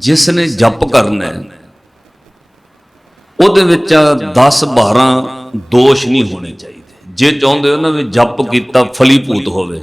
ਜਿਸ ਨੇ ਜਪ ਕਰਨਾ ਹੈ, ਉਹਦੇ ਵਿੱਚ 10 12 ਦੋਸ਼ ਨਹੀਂ ਹੋਣੇ ਚਾਹੀਦੇ। ਜੇ ਚਾਹੁੰਦੇ ਹੋ ਨਾ ਵੀ ਜਪ ਕੀਤਾ ਫਲੀਭੂਤ ਹੋਵੇ,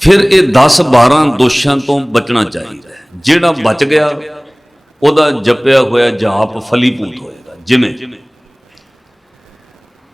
ਫਿਰ ਇਹ 10 12 ਦੋਸ਼ਾਂ ਤੋਂ ਬਚਣਾ ਚਾਹੀਦਾ ਹੈ। ਜਿਹੜਾ ਬਚ ਗਿਆ, ਉਹਦਾ ਜਪਿਆ ਹੋਇਆ ਜਾਪ ਫਲੀਭੂਤ ਹੋਏਗਾ। ਜਿਵੇਂ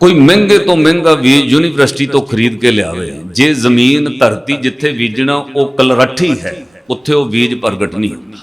ਕੋਈ ਮਹਿੰਗੇ ਤੋਂ ਮਹਿੰਗਾ ਬੀਜ ਯੂਨੀਵਰਸਿਟੀ ਤੋਂ ਖਰੀਦ ਕੇ ਲਿਆਵੇ, ਜੇ ਜ਼ਮੀਨ ਧਰਤੀ ਜਿੱਥੇ ਬੀਜਣਾ ਉਹ ਕਲਰੱਠੀ ਹੈ ਉੱਥੇ ਉਹ ਬੀਜ ਪ੍ਰਗਟ ਨਹੀਂ ਹੁੰਦਾ।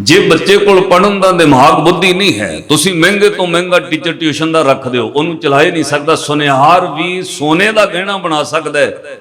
ਜੇ ਬੱਚੇ ਕੋਲ ਪੜਨ ਦਾ ਦਿਮਾਗ ਬੁੱਧੀ ਨਹੀਂ ਹੈ, ਤੁਸੀਂ ਮਹਿੰਗੇ ਤੋਂ ਮਹਿੰਗਾ ਟੀਚਰ ਟਿਊਸ਼ਨ ਦਾ ਰੱਖ ਦਿਓ, ਉਹਨੂੰ ਚਲਾ ਹੀ ਨਹੀਂ ਸਕਦਾ ਸੁਨਿਹਾਰ ਵੀ ਸੋਨੇ ਦਾ ਗਹਿਣਾ ਬਣਾ ਸਕਦਾ ਹੈ।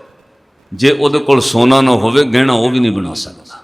ਜੇ ਉਹਦੇ ਕੋਲ ਸੋਨਾ ਨਾ ਹੋਵੇ, ਗਹਿਣਾ ਉਹ ਵੀ ਨਹੀਂ ਬਣਾ ਸਕਦਾ।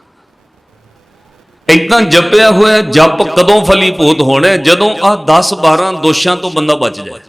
ਇਦਾਂ ਜਪਿਆ ਹੋਇਆ ਜਪ ਕਦੋਂ ਫਲੀਭੂਤ ਹੋਣਾ ਜਦੋਂ ਆ 10 12 ਦੋਸ਼ਾਂ ਤੋਂ ਬੰਦਾ ਬਚ ਜਾਏ।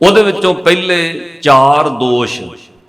ਉਹਦੇ ਵਿੱਚੋਂ ਪਹਿਲੇ ਚਾਰ ਦੋਸ਼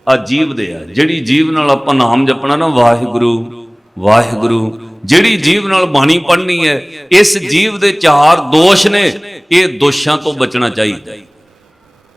ਆ ਜੀਵ ਦੇ ਆ। ਜਿਹੜੀ ਜੀਵ ਨਾਲ ਆਪਾਂ ਨਾਮ ਜਪਣਾ ਨਾ, ਵਾਹਿਗੁਰੂ ਵਾਹਿਗੁਰੂ। ਜਿਹੜੀ ਜੀਵ ਨਾਲ ਬਾਣੀ ਪੜ੍ਹਨੀ ਹੈ, ਇਸ ਜੀਵ ਦੇ ਚਾਰ ਦੋਸ਼ ਨੇ। ਇਹ ਦੋਸ਼ਾਂ ਤੋਂ ਬਚਣਾ ਚਾਹੀਦਾ।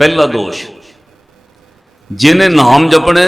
ਪਹਿਲਾ ਦੋਸ਼, ਜਿਹਨੇ ਨਾਮ ਜਪਣਾ,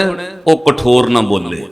ਉਹ ਕਠੋਰ ਨਾ ਬੋਲੇ।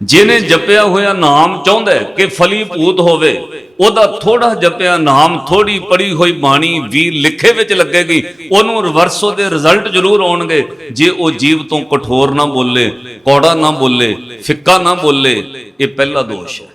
ਜਿਹਨੇ ਜਪਿਆ ਹੋਇਆ ਨਾਮ ਚਾਹੁੰਦਾ ਹੈ ਕਿ ਫਲੀਭੂਤ ਹੋਵੇ, ਉਹਦਾ ਥੋੜਾ ਜਪਿਆ ਨਾਮ ਥੋੜੀ ਪੜੀ ਹੋਈ ਬਾਣੀ ਵੀ ਲਿਖੇ ਵਿੱਚ ਲੱਗੇਗੀ, ਉਹਨੂੰ ਰਿਵਰਸ ਉਹਦੇ ਰਿਜ਼ਲਟ ਜ਼ਰੂਰ ਆਉਣਗੇ। ਜੇ ਉਹ ਜੀਵ ਤੋਂ ਕਠੋਰ ਨਾ ਬੋਲੇ, ਕੌੜਾ ਨਾ ਬੋਲੇ, ਫਿੱਕਾ ਨਾ ਬੋਲੇ, ਇਹ ਪਹਿਲਾ ਦੋਸ਼ ਹੈ।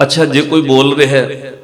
ਅੱਛਾ, ਜੇ ਕੋਈ ਬੋਲ ਰਿਹਾ ਹੈ,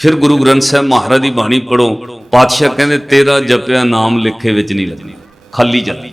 ਫਿਰ ਗੁਰੂ ਗ੍ਰੰਥ ਸਾਹਿਬ ਮਹਾਰਾਜ ਦੀ ਬਾਣੀ ਪੜੋ ਪਾਤਸ਼ਾਹ ਕਹਿੰਦੇ, ਤੇਰਾ ਜਪਿਆ ਨਾਮ ਲਿਖੇ ਵਿੱਚ ਨਹੀਂ ਲੱਗਣਾ। ਖਾਲੀ ਜਾਂਦੀ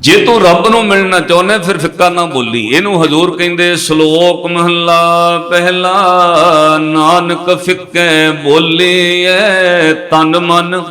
ਜੇ ਤੂੰ ਰੱਬ ਨੂੰ ਮਿਲਣਾ ਚਾਹੁੰਦਾ, ਫਿਰ ਫਿੱਕਾ ਨਾ ਬੋਲੀ। ਇਹਨੂੰ ਹਜ਼ੂਰ ਕਹਿੰਦੇ, ਸ਼ਲੋਕ ਮਹੱਲਾ, ਪਹਿਲਾ ਨਾਨਕ ਫਿੱਕੇ ਬੋਲੀਐ ਤਨ ਮਨ।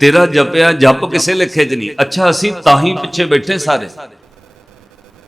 ਤੇਰਾ ਜਪਿਆ, ਜਪ ਕਿਸੇ ਲਿਖੇ 'ਚ ਨਹੀਂ। ਅੱਛਾ, ਅਸੀਂ ਤਾਂ ਹੀ ਪਿੱਛੇ ਬੈਠੇ ਸਾਰੇ।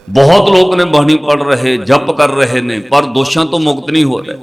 ਬਹੁਤ ਲੋਕ ਨੇ ਬਾਣੀ ਪੜ ਰਹੇ, ਜਪ ਕਰ ਰਹੇ ਨੇ, ਪਰ ਦੋਸ਼ਾਂ ਤੋਂ ਮੁਕਤ ਨਹੀਂ ਹੋ ਰਹੇ।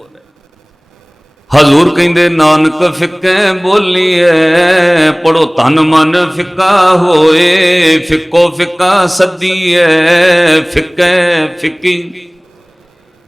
ਹਜ਼ੂਰ ਕਹਿੰਦੇ, ਨਾਨਕ ਫਿੱਕੇ ਬੋਲੀਐ ਪੜੋ ਤਨ ਮਨ ਫਿੱਕਾ ਹੋਏ, ਫਿੱਕੋ ਫਿੱਕਾ ਸੱਦੀਐ ਫਿੱਕੇ ਫਿੱਕੀ।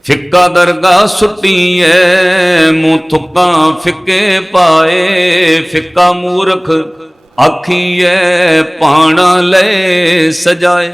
ਫਿੱਕਾ ਦਰਗਾ ਸੁੱਟੀਐ ਮੂੰਹ ਥੁੱਕਾਂ ਫਿੱਕੇ ਪਾਏ, ਫਿੱਕਾ ਮੂਰਖ ਆਖੀਐ ਪਾਣਾ ਲੈ ਸਜਾਏ।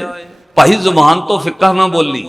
ਭਾਈ ਜ਼ੁਬਾਨ ਤੋਂ ਫਿੱਕਾ ਨਾ ਬੋਲੀ,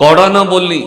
ਕੌੜਾ ਨਾ ਬੋਲੀ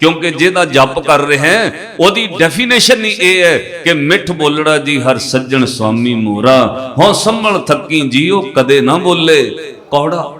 ਕਿਉਂਕਿ ਜਿਹਦਾ ਜਪ ਕਰ ਰਿਹਾ ਹੈ, ਉਹਦੀ ਡੈਫੀਨੇਸ਼ਨ ਹੀ ਇਹ ਹੈ ਕਿ ਮਿੱਠ ਬੋਲੜਾ ਜੀ, ਹਰ ਸੱਜਣ ਸੁਆਮੀ ਮੋਰਾ। ਹਉ ਸੰਭਲ ਥੱਕੀ ਜੀਓ ਕਦੇ ਨਾ ਬੋਲੇ। ਕੌੜਾ।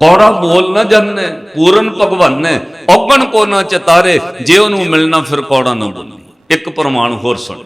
ਕੌੜਾ ਬੋਲ ਨਾ ਜੰਨੇ ਪੂਰਨ ਭਗਵਾਨ ਭਗਵਾਨੇ ਔਗਣ ਕੋ ਨਾ ਚਤਾਰੇ, ਜੇ ਉਹਨੂੰ ਮਿਲਣਾ ਫਿਰ ਕੌੜਾ ਨਾ ਬੋਲੀ। ਇੱਕ ਪ੍ਰਮਾਣ ਹੋਰ ਸੁਣ।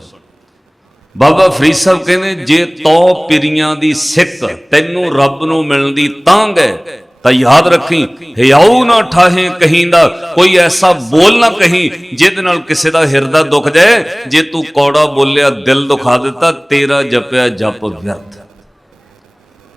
ਬਾਬਾ ਫਰੀਦ ਸਾਹਿਬ ਕਹਿੰਦੇ, ਜੇ ਤੋ ਪਿਰੀਆਂ ਦੀ ਸਿੱਖ ਤੈਨੂੰ ਰੱਬ ਨੂੰ ਮਿਲਣ ਦੀ ਤਾਂਗ ਹੈ ਤਾਂ ਯਾਦ ਰੱਖੀ ਹਿਆਉ ਨਾ ਠਾਹੇ ਕਹੀਂਦਾ, ਕੋਈ ਐਸਾ ਬੋਲ ਨਾ ਕਹੀਂ, ਜਿਹਦੇ ਨਾਲ ਕਿਸੇ ਦਾ ਹਿਰਦਾ ਦੁਖ ਜਾਏ, ਜੇ ਤੂੰ ਕੌੜਾ ਬੋਲਿਆ, ਦਿਲ ਦੁਖਾ ਦਿੱਤਾ, ਤੇਰਾ ਜਪਿਆ ਜਪ ਵਿਅਰਥ।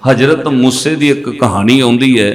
ਹਜ਼ਰਤ ਮੂਸੇ ਦੀ ਇੱਕ ਕਹਾਣੀ ਆਉਂਦੀ ਹੈ,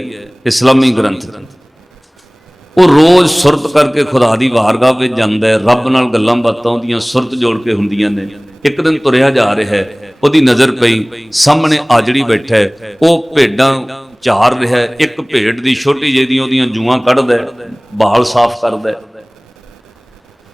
ਇਸਲਾਮੀ ਗ੍ਰੰਥ ਉਹ ਰੋਜ਼ ਸੁਰਤ ਕਰਕੇ ਖੁਦਾ ਦੀ ਵਾਰਗਾਹ ਵਿੱਚ ਜਾਂਦਾ ਹੈ, ਰੱਬ ਨਾਲ ਗੱਲਾਂ ਬਾਤਾਂ ਉਹਦੀਆਂ ਸੁਰਤ ਜੋੜ ਕੇ ਹੁੰਦੀਆਂ ਨੇ। ਇੱਕ ਦਿਨ ਤੁਰਿਆ ਜਾ ਰਿਹਾ ਹੈ, ਉਹਦੀ ਨਜ਼ਰ ਪਈ, ਸਾਹਮਣੇ ਆਜੜੀ ਬੈਠਾ ਹੈ, ਉਹ ਭੇਡਾਂ ਚਾਰ ਰਿਹਾ ਇੱਕ ਭੇਡ ਦੀ ਛੋਟੀ ਜਿਹੀ ਦੀਆਂ ਉਹਦੀਆਂ ਜੂਆਂ ਕੱਢਦਾ ਬਾਲ ਸਾਫ਼ ਕਰਦਾ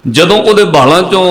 ਜਦੋਂ ਉਹਦੇ ਬਾਲਾਂ ਚੋਂ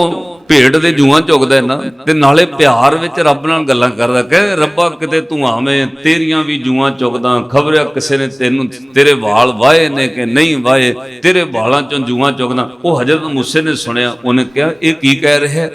ਭੇਡ ਦੇ ਜੂਆਂ ਝੁਕਦਾ ਨਾ, ਤੇ ਨਾਲੇ ਪਿਆਰ ਵਿੱਚ ਰੱਬ ਨਾਲ ਗੱਲਾਂ ਕਰਦਾ, ਕਹੇ ਰੱਬਾ ਕਿਤੇ ਤੂੰ ਆਵੇਂ, ਤੇਰੀਆਂ ਵੀ ਜੂਆਂ ਚੁਗਦਾ ਖਬਰਿਆ ਕਿਸੇ ਨੇ ਤੈਨੂੰ, ਤੇਰੇ ਵਾਲ ਵਾਏ ਨੇ ਕਿ ਨਹੀਂ ਵਾਏ ਤੇਰੇ ਵਾਲਾਂ ਚੋਂ ਜੂਆਂ ਚੁਗਦਾ ਉਹ ਹਜ਼ਰਤ ਮੂਸੇ ਨੇ ਸੁਣਿਆ, ਉਹਨੇ ਕਿਹਾ, ਇਹ ਕੀ ਕਹਿ ਰਿਹਾ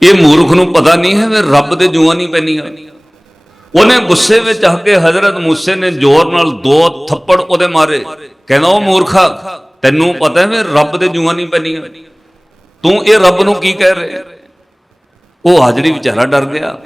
ਇਹ ਮੂਰਖ ਨੂੰ ਪਤਾ ਨਹੀਂ ਹੈ ਵੀ ਰੱਬ ਦੇ ਜੂਆਂ ਨਹੀਂ ਪੈਣੀਆਂ ਉਹਨੇ ਗੁੱਸੇ ਵਿੱਚ ਆ ਕੇ ਹਜ਼ਰਤ ਮੂਸੇ ਨੇ ਜ਼ੋਰ ਨਾਲ ਦੋ ਥੱਪੜ ਉਹਦੇ ਮਾਰੇ। ਕਹਿੰਦਾ, ਉਹ ਮੂਰਖਾ, ਤੈਨੂੰ ਪਤਾ ਹੈ ਰੱਬ ਦੇ ਜੂਆਂ ਨਹੀਂ ਪੈਣੀਆਂ ਤੂੰ ਇਹ ਰੱਬ ਨੂੰ ਕੀ ਕਹਿ ਰਿਹਾ ਉਹ ਹਾਜਰੀ ਵਿਚਾਰਾ ਡਰ ਗਿਆ,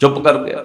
ਚੁੱਪ ਕਰ ਗਿਆ।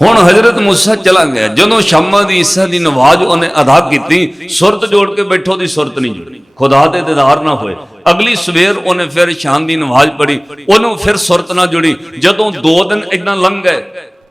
ਹੁਣ ਹਜ਼ਰਤ ਮੂਸਾ ਚਲਾ ਗਿਆ। ਜਦੋਂ ਸ਼ਾਮਾਂ ਦੀ ਈਸਾ ਦੀ ਨਵਾਜ਼ ਉਹਨੇ ਅਦਾ ਕੀਤੀ, ਸੁਰਤ ਜੋੜ ਕੇ ਬੈਠੋ ਦੀ ਸੁਰਤ ਨਹੀਂ ਜੁੜੀ ਖੁਦਾ ਦੇ ਦੀਦਾਰ ਨਾ ਹੋਏ। ਅਗਲੀ ਸਵੇਰ ਉਹਨੇ ਫਿਰ ਸ਼ਾਮ ਦੀ ਨਮਾਜ਼ ਪੜ੍ਹੀ। ਉਹਨੂੰ ਫਿਰ ਸੁਰਤ ਨਾ ਜੁੜੀ। ਜਦੋਂ ਦੋ ਦਿਨ ਇਦਾਂ ਲੰਘ ਗਏ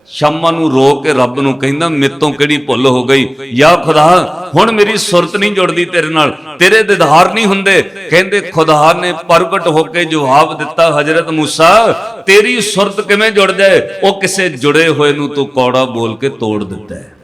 ਸ਼ਾਮਾਂ ਨੂੰ ਰੋ ਕੇ ਰੱਬ ਨੂੰ ਕਹਿੰਦਾ, ਮੇਤੋਂ ਕਿਹੜੀ ਭੁੱਲ ਹੋ ਗਈ? ਯਾ ਖੁਦਾ, ਹੁਣ ਮੇਰੀ ਸੁਰਤ ਨਹੀਂ ਜੁੜਦੀ ਤੇਰੇ ਨਾਲ। ਤੇਰੇ ਦੀਦਾਰ ਨਹੀਂ ਹੁੰਦੇ। ਕਹਿੰਦੇ, ਖੁਦਾ ਨੇ ਪ੍ਰਗਟ ਹੋ ਕੇ ਜਵਾਬ ਦਿੱਤਾ, ਹਜ਼ਰਤ ਮੂਸਾ, ਤੇਰੀ ਸੁਰਤ ਕਿਵੇਂ ਜੁੜ ਜਾਏ? ਉਹ ਕਿਸੇ ਜੁੜੇ ਹੋਏ ਨੂੰ ਤੂੰ ਕੌੜਾ ਬੋਲ ਕੇ ਤੋੜ ਦਿੱਤਾ ਹੈ।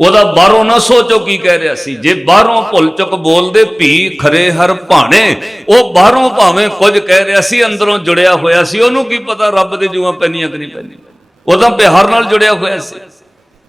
ਉਹਦਾ ਬਾਹਰੋਂ ਨਾ ਸੋਚੋ ਕੀ ਕਹਿ ਰਿਹਾ ਸੀ। ਜੇ ਬਾਹਰੋਂ ਭੁੱਲ ਚੁੱਕ ਬੋਲਦੇ, ਭੀ ਖਰੇ ਹਰ ਭਾਣੇ, ਉਹ ਬਾਹਰੋਂ ਭਾਵੇਂ ਕੁਝ ਕਹਿ ਰਿਹਾ ਸੀ, ਅੰਦਰੋਂ ਜੁੜਿਆ ਹੋਇਆ ਸੀ। ਉਹਨੂੰ ਕੀ ਪਤਾ ਰੱਬ ਦੇ ਜੂਆਂ ਪੈਣੀਆਂ ਕਿ ਨਹੀਂ ਪੈਣੀਆਂ। ਉਹ ਤਾਂ ਪਿਆਰ ਨਾਲ ਜੁੜਿਆ ਹੋਇਆ ਸੀ।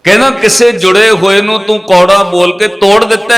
ਕਹਿੰਦਾ, ਕਿਸੇ ਜੁੜੇ ਹੋਏ ਨੂੰ ਤੂੰ ਕੌੜਾ ਬੋਲ ਕੇ ਤੋੜ ਦਿੱਤਾ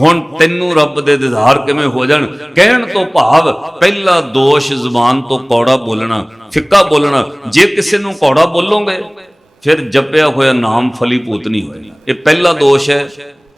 ਹੁਣ ਤੈਨੂੰ ਰੱਬ ਦੇ ਦਿਦਾਰ ਕਿਵੇਂ ਹੋ ਜਾਣ? ਕਹਿਣ ਤੋਂ ਭਾਵ ਪਹਿਲਾ ਦੋਸ਼ ਜ਼ੁਬਾਨ ਤੋਂ ਕੌੜਾ ਬੋਲਣਾ, ਫਿੱਕਾ ਬੋਲਣਾ। ਜੇ ਕਿਸੇ ਨੂੰ ਕੌੜਾ ਬੋਲੋਗੇ ਫਿਰ ਜਪਿਆ ਹੋਇਆ ਨਾਮ ਫਲੀਭੂਤ ਨਹੀਂ ਹੋਏਗਾ ਇਹ ਪਹਿਲਾ ਦੋਸ਼ ਹੈ,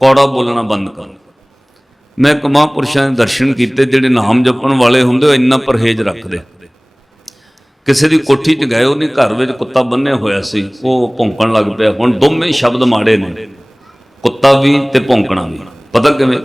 ਕੌੜਾ ਬੋਲਣਾ ਬੰਦ ਕਰੋ। ਮੈਂ ਇੱਕ ਮਹਾਂਪੁਰਸ਼ਾਂ ਦੇ ਦਰਸ਼ਨ ਕੀਤੇ, ਜਿਹੜੇ ਨਾਮ ਜਪਣ ਵਾਲੇ ਹੁੰਦੇ, ਉਹ ਇੰਨਾ ਪਰਹੇਜ਼ ਰੱਖਦੇ। ਕਿਸੇ ਦੀ ਕੋਠੀ 'ਚ ਗਏ, ਉਹਨੇ ਘਰ ਵਿੱਚ ਕੁੱਤਾ ਬੰਨਿਆ ਹੋਇਆ ਸੀ, ਉਹ ਭੌਂਕਣ ਲੱਗ ਪਿਆ। ਹੁਣ ਦੋਵੇਂ ਸ਼ਬਦ ਮਾੜੇ ਨੇ, ਕੁੱਤਾ ਵੀ ਤੇ ਭੌਂਕਣਾ ਵੀ। ਪਤਾ ਕਿਵੇਂ?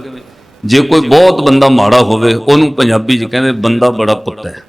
ਜੇ ਕੋਈ ਬਹੁਤ ਬੰਦਾ ਮਾੜਾ ਹੋਵੇ, ਉਹਨੂੰ ਪੰਜਾਬੀ 'ਚ ਕਹਿੰਦੇ, ਬੰਦਾ ਬੜਾ ਕੁੱਤਾ ਹੈ।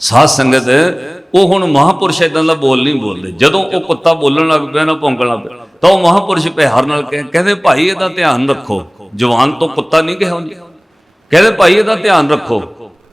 ਸਾਧ ਸੰਗਤ, ਉਹ ਹੁਣ ਮਹਾਪੁਰਸ਼ ਇਦਾਂ ਦਾ ਬੋਲ ਨਹੀਂ ਬੋਲਦੇ। ਜਦੋਂ ਉਹ ਕੁੱਤਾ ਬੋਲਣ ਲੱਗ ਪਿਆ ਨਾ, ਭੌਂਕਣ ਲੱਗ ਪਿਆ, ਤਾਂ ਉਹ ਮਹਾਪੁਰਸ਼ ਪਿਆਰ ਨਾਲ ਕਹਿ- ਕਹਿੰਦੇ, ਭਾਈ, ਇਹਦਾ ਧਿਆਨ ਰੱਖੋ। ਜਵਾਨ ਤੋਂ ਕੁੱਤਾ ਨਹੀਂ ਕਿਹਾ ਜੀ ਕਹਿੰਦੇ, ਭਾਈ, ਇਹਦਾ ਧਿਆਨ ਰੱਖੋ।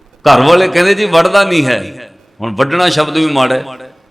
ਘਰ ਵਾਲੇ ਕਹਿੰਦੇ, ਜੀ ਵੜਦਾ ਨਹੀਂ ਹੈ। ਹੁਣ ਵੱਢਣਾ ਸ਼ਬਦ ਵੀ ਮਾੜਾ ਹੈ।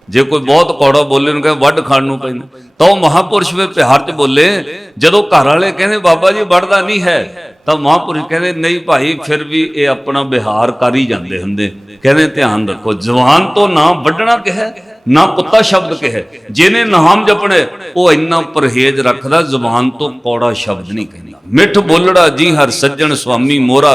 ਜੇ ਕੋਈ ਬਹੁਤ ਕੌੜਾ ਬੋਲੇ ਨੂੰ ਕਹੇ ਵੱਢ ਖਾਣ ਨੂੰ ਪੈਂਦਾ। ਤਾਂ ਉਹ ਮਹਾਪੁਰਸ਼ ਵੀ ਪਿਆਰ ਚ ਬੋਲੇ, ਜਦੋਂ ਘਰ ਵਾਲੇ ਕਹਿੰਦੇ, ਬਾਬਾ ਜੀ ਵੜਦਾ ਨਹੀਂ ਹੈ। ਤਾਂ ਮਹਾਪੁਰਸ਼ ਕਹਿੰਦੇ, ਨਹੀਂ ਭਾਈ, ਫਿਰ ਵੀ ਇਹ ਆਪਣਾ ਵਿਹਾਰ ਕਰ ਹੀ ਜਾਂਦੇ ਹੁੰਦੇ। ਕਹਿੰਦੇ, ਧਿਆਨ ਰੱਖੋ, ਜਵਾਨ ਤੋਂ ਨਾ ਵੱਢਣਾ ਕਿਹਾ, ਨਾ ਕੁੱਤਾ ਸ਼ਬਦ ਕਿਹਾ। ਜਿਹਨੇ ਨਾਮ ਜਪਣੇ, ਉਹ ਇੰਨਾ ਪਰਹੇਜ਼ ਰੱਖਦਾ ਜ਼ੁਬਾਨ ਤੋਂ ਕੌੜਾ ਸ਼ਬਦ ਨਹੀਂ ਕਹਿੰਦਾ। ਮਿੱਠ ਬੋਲੜਾ ਜੀ ਹਰ ਸੱਜਣ ਸੁਆਮੀ ਮੋਰਾ।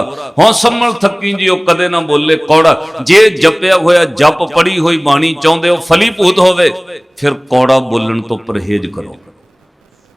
ਹਉ ਸੰਮਲ ਥੱਕੀ ਜੀ, ਉਹ ਕਦੇ ਨਾ ਬੋਲੇ ਕੌੜਾ। ਜੇ ਜਪਿਆ ਹੋਇਆ ਜਪ ਪੜੀ ਹੋਈ ਬਾਣੀ ਚਾਹੁੰਦੇ ਹੋ, ਫਲੀਭੂਤ ਹੋਵੇ, ਫਿਰ ਕੌੜਾ ਬੋਲਣ ਤੋਂ ਪਰਹੇਜ਼ ਕਰੋ।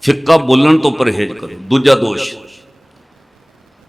ਫਿੱਕਾ ਬੋਲਣ ਤੋਂ ਪਰਹੇਜ਼ ਕਰੋ। ਦੂਜਾ ਦੋਸ਼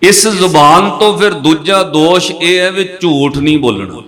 ਇਸ ਜ਼ੁਬਾਨ ਤੋਂ ਫਿਰ ਦੂਜਾ ਦੋਸ਼ ਇਹ ਹੈ ਵੀ ਝੂਠ ਨਹੀਂ ਬੋਲਣਾ।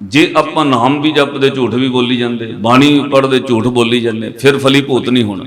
ਜੇ ਆਪਾਂ ਨਾਮ ਵੀ ਜਪਦੇ, ਝੂਠ ਵੀ ਬੋਲੀ ਜਾਂਦੇ, ਬਾਣੀ ਪੜ੍ਹਦੇ, ਝੂਠ ਬੋਲੀ ਜਾਂਦੇ, ਫਿਰ ਫਲੀਭੂਤ ਨਹੀਂ ਹੋਣਾ।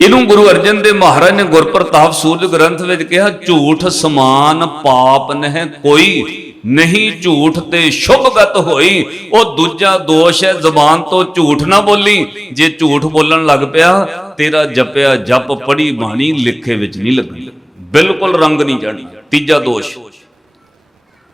ਇਹਨੂੰ ਗੁਰੂ ਅਰਜਨ ਦੇਵ ਮਹਾਰਾਜ ਨੇ ਗੁਰਪ੍ਰਤਾਪ ਸੂਰਜ ਗ੍ਰੰਥ ਵਿੱਚ ਕਿਹਾ, ਝੂਠ ਸਮਾਨ ਪਾਪ ਨਹਿ ਕੋਈ, ਨਹੀਂ ਝੂਠ ਤੇ ਸ਼ੁਭਗਤ ਹੋਈ। ਉਹ ਦੂਜਾ ਦੋਸ਼ ਹੈ, ਜ਼ਬਾਨ ਤੋਂ ਝੂਠ ਨਾ ਬੋਲੀ। ਜੇ ਝੂਠ ਬੋਲਣ ਲੱਗ ਪਿਆ, ਤੇਰਾ ਜਪਿਆ, ਜਪ ਪੜੀ ਬਾਣੀ ਲਿਖੇ ਵਿੱਚ ਨਹੀਂ ਲੱਗਣੀ। ਬਿਲਕੁਲ ਰੰਗ ਨਹੀਂ ਜਾਣੀ। ਤੀਜਾ ਦੋਸ਼,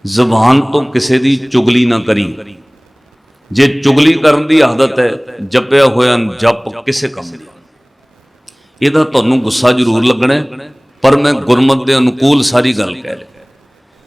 ਜ਼ਬਾਨ ਤੋਂ ਕਿਸੇ ਦੀ ਚੁਗਲੀ ਨਾ ਕਰੀ। ਜੇ ਚੁਗਲੀ ਕਰਨ ਦੀ ਆਦਤ ਹੈ, ਜਪਿਆ ਹੋਇਆ ਜਪ ਕਿਸੇ ਕੰਮ ਨਹੀਂ ਇਹਦਾ ਤੁਹਾਨੂੰ ਗੁੱਸਾ ਜ਼ਰੂਰ ਲੱਗਣਾ ਪਰ ਮੈਂ ਗੁਰਮਤ ਦੇ ਅਨੁਕੂਲ ਸਾਰੀ ਗੱਲ ਕਹਿ ਰਿਹਾ।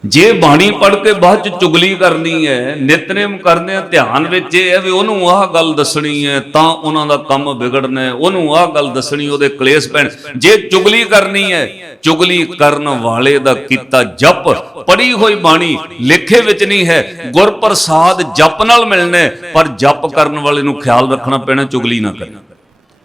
ਜੇ ਬਾਣੀ ਪੜ੍ਹ ਕੇ ਬਾਅਦ ਚ ਚੁਗਲੀ ਕਰਨੀ ਹੈ, ਨਿਤਨੇਮ ਕਰਨੇ ਆ, ਧਿਆਨ ਵਿੱਚ ਇਹ ਹੈ ਵੀ ਉਹਨੂੰ ਆਹ ਗੱਲ ਦੱਸਣੀ ਹੈ, ਤਾਂ ਉਹਨਾਂ ਦਾ ਕੰਮ ਵਿਗੜਨਾ ਹੈ। ਉਹਨੂੰ ਆਹ ਗੱਲ ਦੱਸਣੀ, ਉਹਦੇ ਕਲੇਸ਼ ਪੈਣ। ਜੇ ਚੁਗਲੀ ਕਰਨੀ ਹੈ, ਚੁਗਲੀ ਕਰਨ ਵਾਲੇ ਦਾ ਕੀਤਾ ਜਪ। ਪੜੀ ਹੋਈ ਬਾਣੀ ਲਿਖੇ ਵਿੱਚ ਨਹੀਂ ਹੈ। ਗੁਰ ਪ੍ਰਸਾਦ ਜਪ ਨਾਲ ਮਿਲਣਾ ਪਰ ਜਪ ਕਰਨ ਵਾਲੇ ਨੂੰ ਖਿਆਲ ਰੱਖਣਾ ਪੈਣਾ, ਚੁਗਲੀ ਨਾ ਕਰੇ।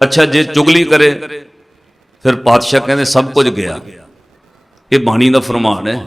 ਅੱਛਾ, ਜੇ ਚੁਗਲੀ ਕਰੇ, ਫਿਰ ਪਾਤਸ਼ਾਹ ਕਹਿੰਦੇ ਸਭ ਕੁਝ ਗਿਆ। ਇਹ ਬਾਣੀ ਦਾ ਫਰਮਾਨ ਹੈ।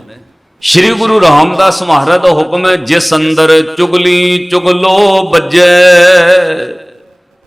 ਸ੍ਰੀ ਗੁਰੂ ਰਾਮਦਾਸ ਮਹਾਰਾਜ ਦਾ ਹੁਕਮ ਹੈ, ਜਿਸ ਅੰਦਰ ਚੁਗਲੀ ਚੁਗਲੋ ਵੱਜੈ,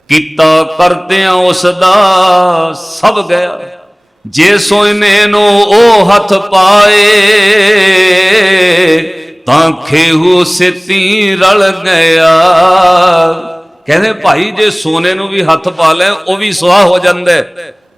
ਕੀਤਾ ਕਰਦਿਆਂ ਉਸ ਦਾ ਸਭ ਗਿਆ। ਜੇ ਸੋਇਨੇ ਨੂੰ ਉਹ ਹੱਥ ਪਾਏ, ਤਾਂ ਖੇਹੂ ਸਿੱਤੀ ਰਲ ਗਿਆ। ਕਹਿੰਦੇ ਭਾਈ, ਜੇ ਸੋਨੇ ਨੂੰ ਵੀ ਹੱਥ ਪਾ ਲੈ, ਉਹ ਵੀ ਸੁਆਹ ਹੋ ਜਾਂਦਾ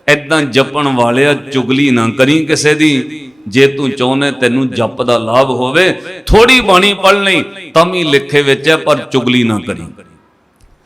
ਐਦਾਂ ਜਪਣ ਵਾਲਿਆ ਚੁਗਲੀ ਨਾ ਕਰੀ ਕਿਸੇ ਦੀ। ਜੇ ਤੂੰ ਚਾਹੁੰਦਾ ਤੈਨੂੰ ਜਪ ਦਾ ਲਾਭ ਹੋਵੇ ਥੋੜੀ ਬਾਣੀ ਪੜ ਲਈ, ਤਾਂ ਵੀ ਲਿਖੇ ਵਿੱਚ ਹੈ, ਪਰ ਚੁਗਲੀ ਨਾ ਕਰੀ।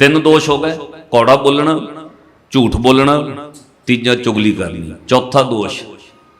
ਤਿੰਨ ਦੋਸ਼ ਹੋ ਗਏ, ਕੌੜਾ ਬੋਲਣਾ, ਝੂਠ ਬੋਲਣਾ, ਤੀਜਾ ਚੁਗਲੀ ਕਰਨੀ, ਚੌਥਾ ਦੋਸ਼,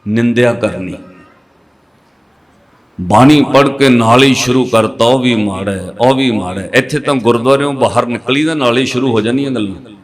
ਨਿੰਦਿਆ ਕਰਨੀ। ਬਾਣੀ ਪੜ ਕੇ ਨਾਲ ਹੀ ਸ਼ੁਰੂ ਕਰਤਾ, ਉਹ ਵੀ ਮਾੜਾ ਹੈ, ਉਹ ਵੀ ਮਾੜਾ ਹੈ। ਇੱਥੇ ਤਾਂ ਗੁਰਦੁਆਰਿਓਂ ਬਾਹਰ ਨਿਕਲੀ ਤਾਂ ਨਾਲ ਹੀ ਸ਼ੁਰੂ ਹੋ ਜਾਂਦੀਆਂ ਗੱਲਾਂ।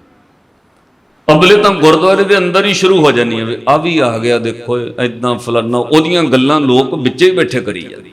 ਅਗਲੇ ਤਾਂ ਗੁਰਦੁਆਰੇ ਦੇ ਅੰਦਰ ਹੀ ਸ਼ੁਰੂ ਹੋ ਜਾਂਦੀਆਂ ਵੀ ਆ ਵੀ ਆ ਗਿਆ, ਦੇਖੋ ਐਦਾਂ ਫਲਾਨਾ, ਉਹਦੀਆਂ ਗੱਲਾਂ ਲੋਕ ਵਿੱਚੇ ਹੀ ਬੈਠੇ ਕਰੀ ਜਾਂਦੇ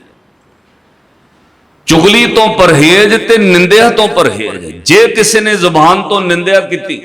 ਚੁਗਲੀ ਤੋਂ ਪਰਹੇਜ਼ ਤੇ ਨਿੰਦਿਆ ਤੋਂ ਪਰਹੇਜ਼। ਜੇ ਕਿਸੇ ਨੇ ਜ਼ੁਬਾਨ ਤੋਂ ਨਿੰਦਿਆ ਕੀਤੀ,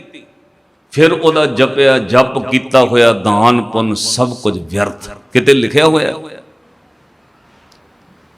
ਫਿਰ ਉਹਦਾ ਜਪਿਆ, ਜਪ ਕੀਤਾ ਹੋਇਆ ਦਾਨ ਪੁੰਨ ਸਭ ਕੁਝ ਵਿਅਰਥ। ਕਿਤੇ ਲਿਖਿਆ ਹੋਇਆ?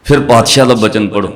ਫਿਰ ਪਾਤਸ਼ਾਹ ਦਾ ਬਚਨ ਪੜੋ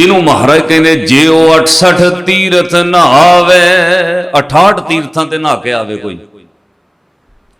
ਇਹਨੂੰ ਮਹਾਰਾਜ ਕਹਿੰਦੇ, ਜੇ ਉਹ 68 ਤੀਰਥ ਨਹਾਵੇ 68 ਤੀਰਥਾਂ ਤੇ ਨਹਾ ਕੇ ਆਵੇ ਕੋਈ।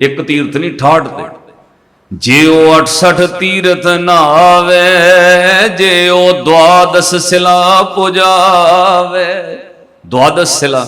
ਇੱਕ ਤੀਰਥ ਨਹੀਂ 68 ਤੇ। ਜੇ ਉਹ 68 ਤੀਰਥ ਨਹਾਵੇ, ਜੇ ਉਹ ਦਵਾਦਸ ਸਿਲਾ ਪੁਜਾਵੇ ਦਵਾਦਸ ਸਿਲਾ।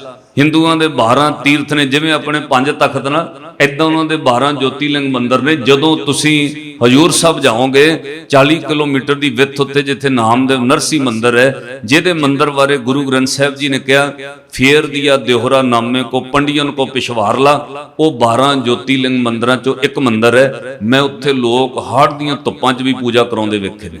ਹਿੰਦੂਆਂ ਦੇ 12 ਤੀਰਥ ਨੇ, ਜਿਵੇਂ ਆਪਣੇ ਪੰਜ ਤਖਤ ਨਾ ਐਦਾਂ ਉਹਨਾਂ ਦੇ 12 ਜੋਤੀਲਿੰਗ ਮੰਦਿਰ ਨੇ। ਜਦੋਂ ਤੁਸੀਂ ਹਜੂਰ ਸਾਹਿਬ ਜਾਓਗੇ 40 ਕਿਲੋਮੀਟਰ ਦੀ ਵਿੱਥ ਉੱਤੇ ਜਿੱਥੇ ਨਾਮਦੇਵ ਨਰਸੀ ਮੰਦਰ ਹੈ, ਜਿਹਦੇ ਮੰਦਿਰ ਬਾਰੇ ਗੁਰੂ ਗ੍ਰੰਥ ਸਾਹਿਬ ਜੀ ਨੇ ਕਿਹਾ, ਫੇਰ ਦੀਆ ਦਿਹਰਾ ਨਾਮੇ ਕੋ ਪੰਡੀਅਨ ਕੋ ਪਿਸ਼ਵਾਰਲਾ ਉਹ 12 ਜੋਤੀਲਿੰਗ ਮੰਦਰਾਂ ਚੋਂ ਇੱਕ ਮੰਦਿਰ ਹੈ। ਮੈਂ ਉੱਥੇ ਲੋਕ ਹਾੜ ਦੀਆਂ ਧੁੱਪਾਂ 'ਚ ਵੀ ਪੂਜਾ ਕਰਾਉਂਦੇ ਵੇਖੇ ਨੇ,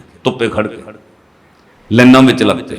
ਧੁੱਪੇ ਖੜ ਕੇ। ਲਾਈਨਾਂ ਵਿੱਚ ਲੱਗਦੇ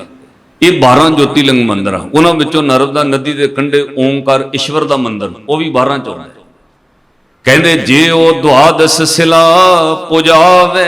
ਇਹ 12 ਜੋਤੀਲਿੰਗ ਮੰਦਿਰ ਆ। ਉਹਨਾਂ ਵਿੱਚੋਂ ਨਰਮਦਾ ਨਦੀ ਦੇ ਕੰਢੇ ਓਮਕਾਰ ਈਸ਼ਵਰ ਦਾ ਮੰਦਿਰ, ਉਹ ਵੀ 12 ਚੋਂ। ਹੈ ਕਹਿੰਦੇ, ਜੇ ਉਹ ਦੁਆਦਸ ਸਿਲਾ ਪੁਜਾਵੇ,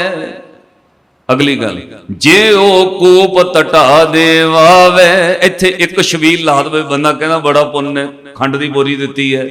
ਅਗਲੀ ਗੱਲ, ਜੇ ਉਹ ਕੂਪ ਟਟਾ ਦੇਵਾਵੇ, ਇੱਥੇ ਇੱਕ ਸ਼ਬੀਲ ਲਾ ਦੇਵੇ, ਬੰਦਾ ਕਹਿੰਦਾ ਬੜਾ ਪੁੰਨ ਹੈ ਖੰਡ ਦੀ ਬੋਰੀ ਦਿੱਤੀ ਹੈ।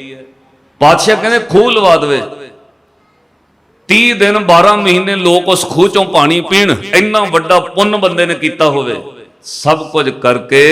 ਪਾਤਸ਼ਾਹ ਕਹਿੰਦੇ, ਖੂਹ ਲਵਾ ਦੇਵੇ। 30 ਦਿਨ 12 ਮਹੀਨੇ ਲੋਕ ਉਸ ਖੂਹ ਚੋਂ ਪਾਣੀ ਪੀਣ, ਇੰਨਾ ਵੱਡਾ ਪੁੰਨ ਬੰਦੇ ਨੇ ਕੀਤਾ ਹੋਵੇ। ਸਭ ਕੁਝ ਕਰਕੇ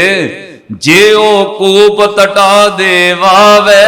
ਜੇ ਉਹ ਕੂਪ ਟਟਾ ਦੇਵਾਵੇ,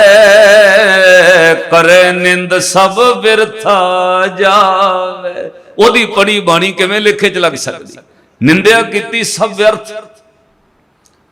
ਕਰੇ ਨਿੰਦ ਸਭ ਬਿਰਥਾ ਜਾਵੇ। ਉਹਦੀ ਪੜੀ ਬਾਣੀ ਕਿਵੇਂ ਲਿਖੇ ਚ ਲੱਗ ਸਕਦੀ? ਨਿੰਦਿਆ ਕੀਤੀ ਸਭ ਵਿਅਰਥ।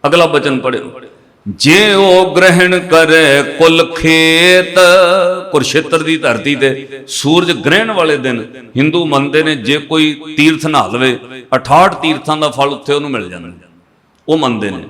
ਅਗਲਾ ਬਚਨ ਪੜਿਓ ਜੇ ਉਹ ਗ੍ਰਹਿਣ ਕਰੇ ਕੁਲ ਖੇਤ, ਕੁਰਸ਼ੇਤਰ ਦੀ ਧਰਤੀ ਤੇ ਸੂਰਜ ਗ੍ਰਹਿਣ ਵਾਲੇ ਦਿਨ ਹਿੰਦੂ ਮੰਨਦੇ ਨੇ ਜੇ ਕੋਈ ਤੀਰਥ ਨਹਾ ਲਵੇ 68 ਤੀਰਥਾਂ ਦਾ ਫਲ ਉੱਥੇ ਉਹਨੂੰ ਮਿਲ ਜਾਂਦਾ। ਉਹ ਮੰਨਦੇ ਨੇ।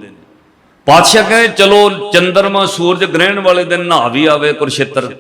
ਪਾਤਸ਼ਾਹ ਕਹਿੰਦੇ ਚਲੋ ਚੰਦਰਮਾ ਸੂਰਜ ਗ੍ਰਹਿਣ ਵਾਲੇ ਦਿਨ ਨਹਾ ਵੀ ਆਵੇ ਕੁਰਸ਼ੇਤਰ।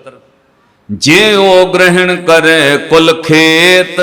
ਜੇ ਉਹ ਗ੍ਰਹਿਣ ਕਰੇ ਕੁਲ ਖੇਤ,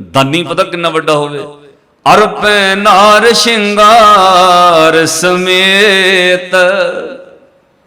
ਦਾਨੀ ਪਤਾ ਕਿੰਨਾ ਵੱਡਾ ਹੋਵੇ? ਅਰਪੈ ਨਾਰ ਸ਼ਿੰਗਾਰ ਸਮੇਤ।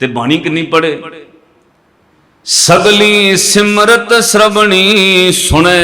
ਤੇ ਬਾਣੀ ਕਿੰਨੀ ਪੜੇ ਸਗਲੀ ਸਿਮਰਤ ਸ਼ਰਵਣੀ ਸੁਣੇ।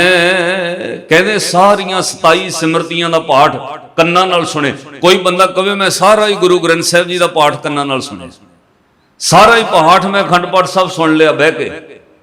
ਕਹਿੰਦੇ ਸਾਰੀਆਂ 27 ਸਿਮਰਤੀਆਂ ਦਾ ਪਾਠ ਕੰਨਾਂ ਨਾਲ ਸੁਣੇ। ਕੋਈ ਬੰਦਾ ਕਵੇ, ਮੈਂ ਸਾਰਾ ਹੀ ਗੁਰੂ ਗ੍ਰੰਥ ਸਾਹਿਬ ਜੀ ਦਾ ਪਾਠ ਕੰਨਾਂ ਨਾਲ ਸੁਣੇ ਸਾਰਾ ਹੀ ਪਾਠ ਮੈਂ ਅਖੰਡ ਪਾਠ ਸਾਹਿਬ ਸੁਣ ਲਿਆ ਬਹਿ ਕੇ।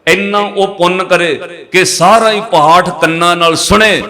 ਇੰਨਾ ਉਹ ਪੁੰਨ ਕਰੇ ਕਿ ਸਾਰਾ ਹੀ ਪਾਠ ਕੰਨਾਂ ਨਾਲ ਸੁਣੇ।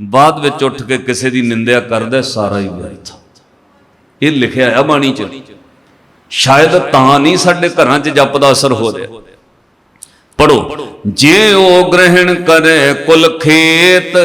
ਬਾਅਦ ਵਿੱਚ ਉੱਠ ਕੇ ਕਿਸੇ ਦੀ ਨਿੰਦਿਆ ਕਰਦਾ ਸਾਰਾ ਹੀ ਵਿਅਰਥ ਇਹ ਲਿਖਿਆ ਹੈ ਬਾਣੀ 'ਚ। ਸ਼ਾਇਦ ਤਾਂ ਨਹੀਂ ਸਾਡੇ ਘਰਾਂ 'ਚ ਜਪ ਦਾ ਅਸਰ ਹੋ ਰਿਹਾ। ਪੜੋ ਜੇ ਉਹ ਗ੍ਰਹਿਣ ਕਰੇ ਕੁਲ ਖੇਤ,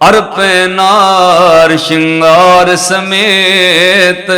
ਅਰਪੈ ਨਾਰ ਸ਼ਿੰਗਾਰ ਸਮੇਤ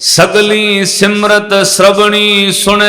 ਸਗਲੀ ਸਿਮਰਤ ਸ਼ਰਵਣੀ ਸੁਣੈ,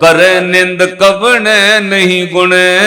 ਕਰੇ ਨਿੰਦ ਕਵਣੇ ਨਹੀਂ ਗੁਣੇ।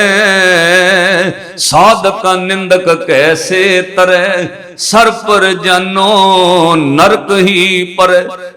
ਸਾਧਕਾ ਨਿੰਦਕ ਕੈਸੇ ਤਰੇ, ਸਰ ਪਰ ਜਾਨੋ ਨਰਕ ਹੀ ਪਰ।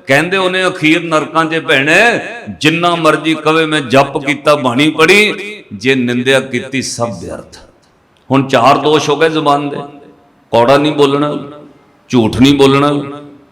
ਕਹਿੰਦੇ ਉਹਨੇ ਅਖੀਰ ਨਰਕਾਂ 'ਚ ਭੈਣੇ, ਜਿੰਨਾ ਮਰਜ਼ੀ ਕਵੇ ਮੈਂ ਜਪ ਕੀਤਾ, ਬਾਣੀ ਪੜੀ ਜੇ ਨਿੰਦਿਆ ਕੀਤੀ ਸਭ ਵਿਅਰਥ। ਹੁਣ ਚਾਰ ਦੋਸ਼ ਹੋ ਗਏ ਜ਼ੁਬਾਨ ਦੇ। ਕੌੜਾ ਨਹੀਂ ਬੋਲਣਾ, ਝੂਠ ਨਹੀਂ ਬੋਲਣਾ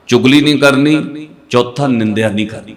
ਚੁਗਲੀ ਨਹੀਂ ਕਰਨੀ, ਚੌਥਾ ਨਿੰਦਿਆ ਨਹੀਂ ਕਰਨੀ।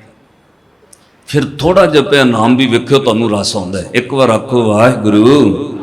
ਫਿਰ ਥੋੜਾ ਜਿਹਾ ਪਿਆ ਨਾਮ ਵੀ ਵੇਖਿਓ, ਤੁਹਾਨੂੰ ਰਸ ਆਉਂਦਾ ਇੱਕ ਵਾਰ ਆਖੋ, ਵਾਹਿਗੁਰੂ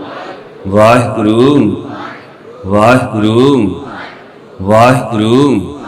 ਵਾਹਿਗੁਰੂ ਵਾਹਿਗੁਰੂ ਵਾਹਿਗੁਰੂ।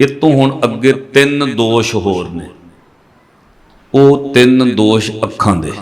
ਇਹ ਤੋਂ ਹੁਣ ਅੱਗੇ ਤਿੰਨ ਦੋਸ਼ ਹੋਰ ਨੇ। ਉਹ ਤਿੰਨ ਦੋਸ਼ ਅੱਖਾਂ ਦੇ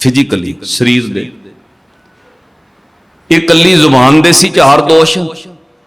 ਫਿਜ਼ੀਕਲੀ ਸਰੀਰ ਦੇ। ਇਹ ਕੱਲੀ ਜ਼ੁਬਾਨ ਦੇ ਸੀ ਚਾਰ ਦੋਸ਼?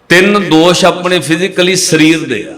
ਤਿੰਨ ਦੋਸ਼ ਆਪਣੇ ਫਿਜ਼ੀਕਲੀ ਸਰੀਰ ਦੇ ਆ।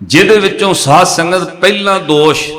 ਜਿਹਦੇ ਵਿੱਚੋਂ ਸਾਧ ਸੰਗਤ ਪਹਿਲਾ ਦੋਸ਼,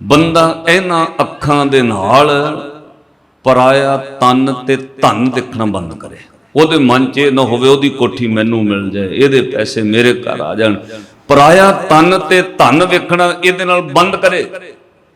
ਬੰਦਾ ਇਹਨਾਂ ਅੱਖਾਂ ਦੇ ਨਾਲ ਪਰਾਇਆ ਤਨ ਤੇ ਧਨ ਦੇਖਣਾ ਬੰਦ ਕਰੇ। ਉਹਦੇ ਮਨ 'ਚ ਇਹ ਨਾ ਹੋਵੇ ਉਹਦੀ ਕੋਠੀ ਮੈਨੂੰ ਮਿਲ ਜਾਏ, ਇਹਦੇ ਪੈਸੇ ਮੇਰੇ ਘਰ ਆ ਜਾਣ। ਪਰਾਇਆ ਤਨ ਤੇ ਧਨ ਵੇਖਣਾ ਇਹਦੇ ਨਾਲ ਬੰਦ ਕਰੇ।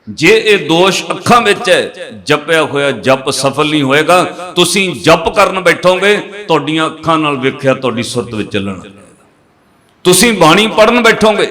ਜੇ ਇਹ ਦੋਸ਼ ਅੱਖਾਂ ਵਿੱਚ ਹੈ, ਜਪਿਆ ਹੋਇਆ ਜਪ ਸਫਲ ਨਹੀਂ ਹੋਏਗਾ, ਤੁਸੀਂ ਜਪ ਕਰਨ ਬੈਠੋਗੇ, ਤੁਹਾਡੀਆਂ ਅੱਖਾਂ ਨਾਲ ਵੇਖਿਆ ਤੁਹਾਡੀ ਸੁਰਤ ਵਿੱਚ ਚੱਲਣ। ਤੁਸੀਂ ਬਾਣੀ ਪੜਨ ਬੈਠੋਗੇ,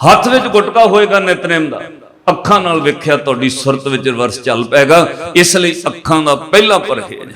ਹੱਥ ਵਿੱਚ ਗੁਟਕਾ ਹੋਏਗਾ ਨਿਤਨੇਮ ਦਾ, ਅੱਖਾਂ ਨਾਲ ਵੇਖਿਆ ਤੁਹਾਡੀ ਸੁਰਤ ਵਿੱਚ ਰਿਵਰਸ ਚੱਲ ਪੈਗਾ ਇਸ ਲਈ ਅੱਖਾਂ ਦਾ ਪਹਿਲਾ ਪਰਹੇਜ਼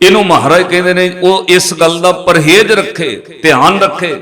ਇਹਨੂੰ ਮਹਾਰਾਜ ਕਹਿੰਦੇ ਨੇ, ਉਹ ਇਸ ਗੱਲ ਦਾ ਪਰਹੇਜ਼ ਰੱਖੇ, ਧਿਆਨ ਰੱਖੇ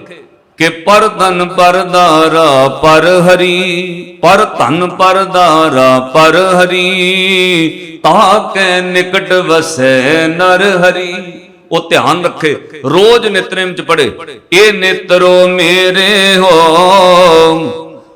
ਕਿ ਪਰ ਧਨ ਪਰਦਾਰਾ ਪਰ ਹਰੀ, ਪਰ ਧਨ ਪਰਦਾਰਾ ਪਰ ਹਰੀ ਤਾਕੈ ਨਿਕਟ ਵਸੈ ਨਰ ਹਰੀ। ਉਹ ਧਿਆਨ ਰੱਖੇ, ਰੋਜ਼ ਨਿਤਨੇਮ ਚ ਪੜੇ ਇਹ ਨੇਤਰੋ ਮੇਰੇ ਹੋ।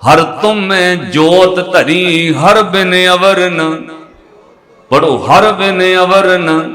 ਹਰ ਤੁਮੇ ਜੋਤ ਧਰੀ, ਹਰ ਬਿਨ ਅਵਰਨ। ਪੜੋ ਹਰ ਬਿਨ ਅਵਰਨ।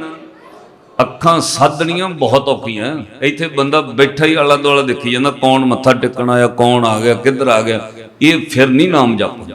ਅੱਖਾਂ ਸਾਧਣੀਆਂ ਬਹੁਤ ਔਖੀਆਂ। ਇੱਥੇ ਬੰਦਾ ਬੈਠਾ ਹੀ ਆਲਾ ਦੁਆਲਾ ਦੇਖੀ ਜਾਂਦਾ, ਕੌਣ ਮੱਥਾ ਟੇਕਣ ਆਇਆ, ਕੌਣ ਆ ਗਿਆ, ਕਿੱਧਰ ਆ ਗਿਆ। ਇਹ ਫਿਰ ਨਹੀਂ ਨਾਮ ਜਪ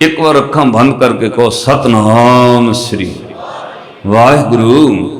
ਇੱਕ ਵਾਰ ਅੱਖਾਂ ਬੰਦ ਕਰਕੇ ਕਹੋ, ਸਤਨਾਮ ਸ੍ਰੀ ਵਾਹਿਗੁਰੂ।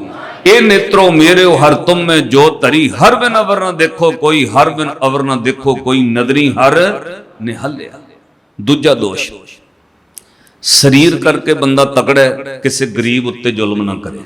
ਇਹ ਨੇਤਰੋ ਮੇਰੇ ਹਰ ਤੁਮ ਮੈਂ ਜੋ ਤਰੀ ਹਰ ਬਿਨ ਅਵਰ ਨਾ ਦੇਖੋ, ਕੋਈ ਹਰ ਬਿਨ ਅਵਰ ਨਾ ਦੇਖੋ, ਕੋਈ ਨਦਰੀ ਹਰ ਨਿਹਲਿਆ। ਦੂਜਾ ਦੋਸ਼, ਸਰੀਰ ਕਰਕੇ ਬੰਦਾ ਤਕੜਾ, ਕਿਸੇ ਗਰੀਬ ਉੱਤੇ ਜ਼ੁਲਮ ਨਾ ਕਰੇ।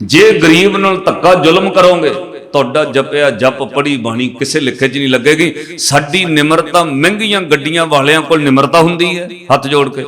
ਜੇ ਗਰੀਬ ਨਾਲ ਧੱਕਾ ਜ਼ੁਲਮ ਕਰੋਗੇ, ਤੁਹਾਡਾ ਜਪਿਆ ਜਪ ਪੜੀ ਬਾਣੀ ਕਿਸੇ ਲਿਖੇ 'ਚ ਨਹੀਂ ਲੱਗੇਗੀ। ਸਾਡੀ ਨਿਮਰਤਾ ਮਹਿੰਗੀਆਂ ਗੱਡੀਆਂ ਵਾਲਿਆਂ ਕੋਲ ਨਿਮਰਤਾ ਹੁੰਦੀ ਹੈ, ਹੱਥ ਜੋੜ ਕੇ।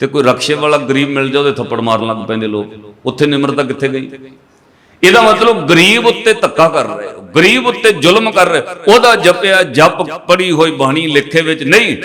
ਤੇ ਕੋਈ ਰਕਸ਼ੇ ਵਾਲਾ ਗਰੀਬ ਮਿਲ ਜਾ ਉਹਦੇ ਥੱਪੜ ਮਾਰਨ ਲੱਗ ਪੈਂਦੇ ਲੋਕ। ਉੱਥੇ ਨਿਮਰਤਾ ਕਿੱਥੇ ਗਈ? ਇਹਦਾ ਮਤਲਬ ਗਰੀਬ ਉੱਤੇ ਧੱਕਾ ਕਰ ਰਹੇ ਹੋ, ਗਰੀਬ ਉੱਤੇ ਜ਼ੁਲਮ ਕਰ ਰਹੇ ਉਹਦਾ ਜਪਿਆ ਜਪ ਪੜੀ ਹੋਈ ਬਾਣੀ ਲਿਖੇ ਵਿੱਚ ਨਹੀਂ।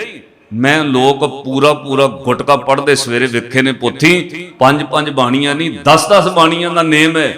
ਮੈਂ ਲੋਕ ਪੂਰਾ ਪੂਰਾ ਗੁਟਕਾ ਪੜਦੇ ਸਵੇਰੇ ਵੇਖੇ ਨੇ ਪੋਥੀ, ਪੰਜ ਪੰਜ ਬਾਣੀਆਂ ਨਹੀਂ 10 10 ਬਾਣੀਆਂ ਦਾ ਨੇਮ ਹੈ।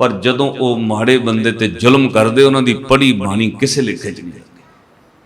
ਪਰ ਜਦੋਂ ਉਹ ਮਾੜੇ ਬੰਦੇ ਤੇ ਜ਼ੁਲਮ ਕਰਦੇ, ਉਹਨਾਂ ਦੀ ਪੜੀ ਬਾਣੀ ਕਿਸੇ ਲਿਖੇ ਚ ਨਹੀਂ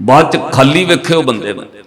ਬਾਅਦ ਚ ਖਾਲੀ ਵੇਖੇ ਉਹ ਬੰਦੇ ਬੰਦੇ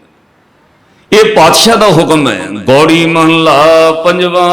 ਇਹ ਪਾਤਸ਼ਾਹ ਦਾ ਹੁਕਮ ਹੈ। ਗੌੜੀ ਮਹਲਾ ਪੰਜਵਾ,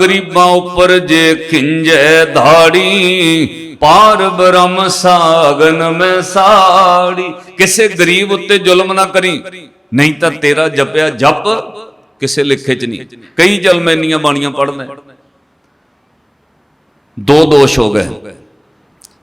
ਗਰੀਬਾਂ ਉੱਪਰ ਜੇ ਖਿੰਜੈ ਧਾੜੀ, ਪਾਰ ਬ੍ਰਹਮ ਸਾਗਨ ਮੈਂ ਸਾੜੀ। ਕਿਸੇ ਗਰੀਬ ਉੱਤੇ ਜ਼ੁਲਮ ਨਾ ਕਰੀ, ਨਹੀਂ ਤਾਂ ਤੇਰਾ ਜਪਿਆ ਜਪ ਕਿਸੇ ਲਿਖੇ 'ਚ ਨਹੀਂ। ਕਈ ਜਲਮੈਨੀਆਂ ਬਾਣੀਆਂ ਪੜ੍ਹਨਾ ਦੋ ਦੋਸ਼ ਹੋ ਗਏ।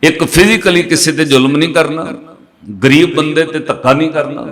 ਇੱਕ ਫਿਜ਼ੀਕਲੀ ਕਿਸੇ ਤੇ ਜ਼ੁਲਮ ਨਹੀਂ ਕਰਨਾ, ਗਰੀਬ ਬੰਦੇ ਤੇ ਧੱਕਾ ਨਹੀਂ ਕਰਨਾ।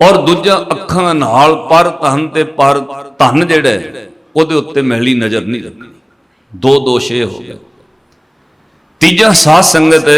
ਔਰ ਦੂਜਾ ਅੱਖਾਂ ਨਾਲ ਪਰ ਧਨ ਤੇ ਪਰ ਧਨ ਜਿਹੜਾ ਉਹਦੇ ਉੱਤੇ ਮਹਿਲੀ ਨਜ਼ਰ ਨਹੀਂ ਰੱਖਣੀ। ਦੋ ਦੋਸ਼ ਇਹ ਹੋ ਗਏ। ਤੀਜਾ ਸਾਧ ਸੰਗਤ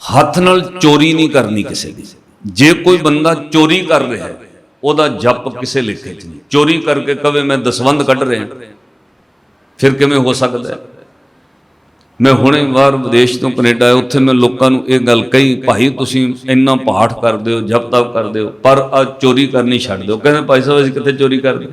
ਹੱਥ ਨਾਲ ਚੋਰੀ ਨਹੀਂ ਕਰਨੀ ਕਿਸੇ ਦੀ। ਜੇ ਕੋਈ ਬੰਦਾ ਚੋਰੀ ਕਰ ਰਿਹਾ ਹੈ, ਉਹਦਾ ਜਪ ਕਿਸੇ ਲਿਖੇ 'ਚ ਨਹੀਂ। ਚੋਰੀ ਕਰਕੇ ਕਵੇ, ਮੈਂ ਦਸਵੰਦ ਕੱਢ ਰਿਹਾ ਫਿਰ ਕਿਵੇਂ ਹੋ ਸਕਦਾ ਹੈ? ਮੈਂ ਹੁਣੇ ਬਾਹਰ ਵਿਦੇਸ਼ ਤੋਂ ਕੈਨੇਡਾ ਆਇਆ, ਉੱਥੇ ਮੈਂ ਲੋਕਾਂ ਨੂੰ ਇਹ ਗੱਲ ਕਹੀ, ਭਾਈ, ਤੁਸੀਂ ਇੰਨਾ ਪਾਠ ਕਰਦੇ ਹੋ, ਜਪ ਤਪ ਕਰਦੇ ਹੋ, ਪਰ ਆ ਚੋਰੀ ਕਰਨੀ ਛੱਡ ਦਿਓ। ਕਹਿੰਦੇ, ਭਾਈ ਸਾਹਿਬ, ਅਸੀਂ ਕਿੱਥੇ ਚੋਰੀ ਕਰਦੇ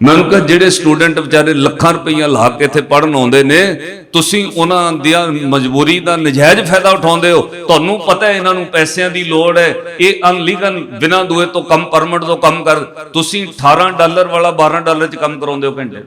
ਮੈਨੂੰ ਉਹਨੂੰ ਕਿਹਾ, ਜਿਹੜੇ ਸਟੂਡੈਂਟ ਵਿਚਾਰੇ ਲੱਖਾਂ ਰੁਪਈਆ ਲਾ ਕੇ ਇੱਥੇ ਪੜਨ ਆਉਂਦੇ ਨੇ, ਤੁਸੀਂ ਉਹਨਾਂ ਦੀਆਂ ਮਜਬੂਰੀ ਦਾ ਨਜਾਇਜ਼ ਫਾਇਦਾ ਉਠਾਉਂਦੇ ਹੋ। ਤੁਹਾਨੂੰ ਪਤਾ ਹੈ, ਇਹਨਾਂ ਨੂੰ ਪੈਸਿਆਂ ਦੀ ਲੋੜ ਹੈ। ਇਹ ਅਨਲੀਗਲ ਬਿਨਾਂ ਦੂਏ ਤੋਂ ਕੰਮ, ਪਰਮਿਟ ਤੋਂ ਕੰਮ ਕਰ। ਤੁਸੀਂ 18 ਡਾਲਰ ਵਾਲਾ 12 ਡਾਲਰ 'ਚ ਕੰਮ ਕਰਾਉਂਦੇ ਹੋ ਘੰਟੇ।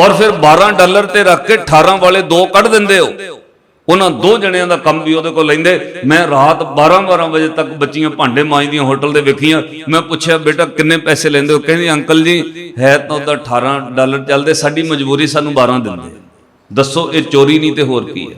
ਔਰ ਫਿਰ 12 ਡਾਲਰ ਤੇ ਰੱਖ ਕੇ 18 ਵਾਲੇ ਦੋ ਕੱਢ ਦਿੰਦੇ ਹੋ। ਉਹਨਾਂ ਦੋ ਜਣਿਆਂ ਦਾ ਕੰਮ ਵੀ ਉਹਦੇ ਕੋਲ ਲੈਂਦੇ। ਮੈਂ ਰਾਤ 12-12 ਵਜੇ ਤੱਕ ਬੱਚੀਆਂ ਭਾਂਡੇ ਮਾਂਜਦੀਆਂ ਹੋਟਲ ਦੇ ਵੇਖੀਆਂ। ਮੈਂ ਪੁੱਛਿਆ, ਬੇਟਾ, ਕਿੰਨੇ ਪੈਸੇ ਲੈਂਦੇ ਹੋ? ਕਹਿੰਦੀ, ਅੰਕਲ ਜੀ, ਹੈ ਤਾਂ ਉਹਦਾ 18 ਡਾਲਰ ਚੱਲਦੇ, ਸਾਡੀ ਮਜਬੂਰੀ ਸਾਨੂੰ 12 ਦਿੰਦੇ ਦੱਸੋ, ਇਹ ਚੋਰੀ ਨਹੀਂ ਤੇ ਹੋਰ ਕੀ ਹੈ?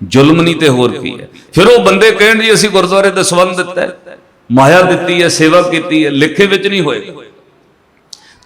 ਜ਼ੁਲਮ ਨਹੀਂ ਤੇ ਹੋਰ ਕੀ ਹੈ? ਫਿਰ ਉਹ ਬੰਦੇ ਕਹਿਣ ਜੀ, ਅਸੀਂ ਗੁਰਦੁਆਰੇ ਦਾ ਸਬੰਧ ਦਿੱਤਾ ਮਾਇਆ ਦਿੱਤੀ ਹੈ, ਸੇਵਾ ਕੀਤੀ ਹੈ, ਲਿਖੇ ਵਿੱਚ ਨਹੀਂ ਹੋਏਗਾ।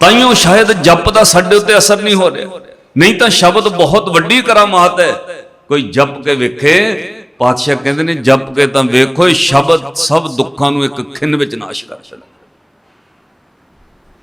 ਤਾਈਓ ਸ਼ਾਇਦ ਜਪ ਦਾ ਸਾਡੇ ਉੱਤੇ ਅਸਰ ਨਹੀਂ ਹੋ ਰਿਹਾ। ਨਹੀਂ ਤਾਂ ਸ਼ਬਦ ਬਹੁਤ ਵੱਡੀ ਕਰਾਮਾਤ ਹੈ। ਕੋਈ ਜਪ ਕੇ ਵੇਖੇ, ਪਾਤਸ਼ਾਹ ਕਹਿੰਦੇ ਨੇ, ਜਪ ਕੇ ਤਾਂ ਵੇਖੋ ਸ਼ਬਦ ਸਭ ਦੁੱਖਾਂ ਨੂੰ ਇੱਕ ਖਿੰਨ ਵਿੱਚ ਨਾਸ਼ ਕਰ ਸਕਦਾ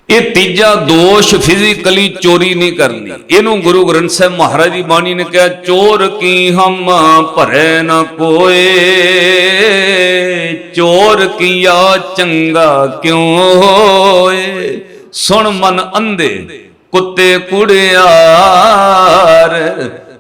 ਇਹ ਤੀਜਾ ਦੋਸ਼ ਫਿਜ਼ੀਕਲੀ ਚੋਰੀ ਨਹੀਂ ਕਰਨੀ। ਇਹਨੂੰ ਗੁਰੂ ਗ੍ਰੰਥ ਸਾਹਿਬ ਮਹਾਰਾਜ ਦੀ ਬਾਣੀ ਨੇ ਕਿਹਾ, ਚੋਰ ਕੀ ਹਮ ਭਰੇ ਨਾ ਕੋਏ? ਚੋਰ ਕੀਆ ਚੰਗਾ ਕਿਉਂ ਹੋਏ? ਸੁਣ ਮਨ ਅੰਦੇ ਕੁੱਤੇ ਕੁੜਿਆਰ,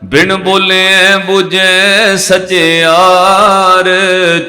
ਬਿਨ ਬੋਲੇ 부ਝੇ ਸਚਿਆਰ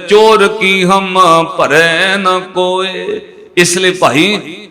ਚੋਰ ਕੀ ਹਮ ਭਰੇ ਨਾ ਕੋਏ, ਇਸ ਲਈ ਭਾਈ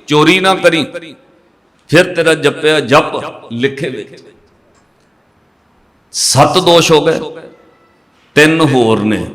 ਚੋਰੀ ਨਾ ਕਰੀ। ਫਿਰ ਤੇਰਾ ਜਪਿਆ ਜਪ ਲਿਖੇ ਵਿੱਚ। ਸੱਤ ਦੋਸ਼ ਹੋ ਗਏ, ਤਿੰਨ ਹੋਰ ਨੇ।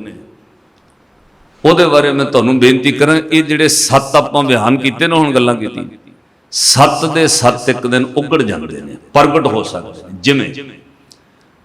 ਉਹਦੇ ਬਾਰੇ ਮੈਂ ਤੁਹਾਨੂੰ ਬੇਨਤੀ ਕਰਾਂ, ਇਹ ਜਿਹੜੇ ਸੱਤ ਆਪਾਂ ਬਿਆਨ ਕੀਤੇ ਨੇ ਹੁਣ ਗੱਲਾਂ ਕੀਤੀਆਂ। ਸੱਤ ਦੇ ਸੱਤ ਇੱਕ ਦਿਨ ਉਗੜ ਜਾਂਦੇ ਨੇ, ਪ੍ਰਗਟ ਹੋ ਸਕਦੇ ਜਿਵੇਂ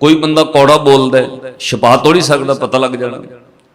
ਕੋਈ ਬੰਦਾ ਕੌੜਾ ਬੋਲਦਾ ਛਪਾ ਤੋੜੀ ਸਕਦਾ, ਪਤਾ ਲੱਗ ਜਾਣਾ।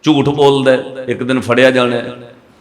ਝੂਠ ਬੋਲਦਾ ਇੱਕ ਦਿਨ ਫੜਿਆ ਜਾਣਾ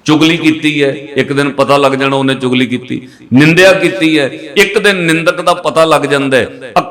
ਚੁਗਲੀ ਕੀਤੀ ਹੈ, ਇੱਕ ਦਿਨ ਪਤਾ ਲੱਗ ਜਾਣਾ ਉਹਨੇ ਚੁਗਲੀ ਕੀਤੀ। ਨਿੰਦਿਆ ਕੀਤੀ ਹੈ, ਇੱਕ ਦਿਨ ਨਿੰਦਕ ਦਾ ਪਤਾ ਲੱਗ ਜਾਂਦਾ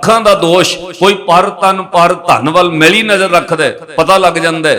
ਅੱਖਾਂ ਦਾ ਦੋਸ਼, ਕੋਈ ਪਰ ਤਨ ਪਰ ਧਨ ਵੱਲ ਮੈਲੀ ਨਜ਼ਰ ਰੱਖਦਾ ਪਤਾ ਲੱਗ ਜਾਂਦਾ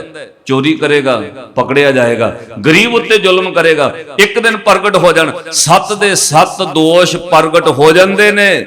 ਚੋਰੀ ਕਰੇਗਾ, ਪਕੜਿਆ ਜਾਏਗਾ, ਗਰੀਬ ਉੱਤੇ ਜ਼ੁਲਮ ਕਰੇਗਾ, ਇੱਕ ਦਿਨ ਪ੍ਰਗਟ ਹੋ ਜਾਣ, ਸੱਤ ਦੇ ਸੱਤ ਦੋਸ਼ ਪ੍ਰਗਟ ਹੋ ਜਾਂਦੇ ਨੇ।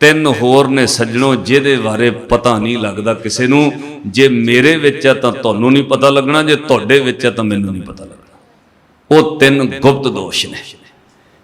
ਤਿੰਨ ਹੋਰ ਨੇ ਸੱਜਣੋ, ਜਿਹਦੇ ਬਾਰੇ ਪਤਾ ਨਹੀਂ ਲੱਗਦਾ ਕਿਸੇ ਨੂੰ, ਜੇ ਮੇਰੇ ਵਿੱਚ ਆ ਤਾਂ ਤੁਹਾਨੂੰ ਨਹੀਂ ਪਤਾ ਲੱਗਣਾ, ਜੇ ਤੁਹਾਡੇ ਵਿੱਚ ਆ ਤਾਂ ਮੈਨੂੰ ਨਹੀਂ ਪਤਾ ਲੱਗਣਾ। ਉਹ ਤਿੰਨ ਗੁਪਤ ਦੋਸ਼ ਨੇ।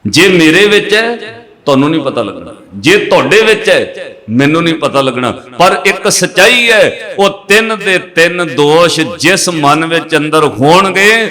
ਜੇ ਮੇਰੇ ਵਿੱਚ ਹੈ ਤੁਹਾਨੂੰ ਨਹੀਂ ਪਤਾ ਲੱਗਣਾ। ਜੇ ਤੁਹਾਡੇ ਵਿੱਚ ਹੈ, ਮੈਨੂੰ ਨਹੀਂ ਪਤਾ ਲੱਗਣਾ। ਪਰ ਇੱਕ ਸਚਾਈ ਹੈ, ਉਹ ਤਿੰਨ ਦੇ ਤਿੰਨ ਦੋਸ਼ ਜਿਸ ਮਨ ਵਿੱਚ ਅੰਦਰ ਹੋਣਗੇ,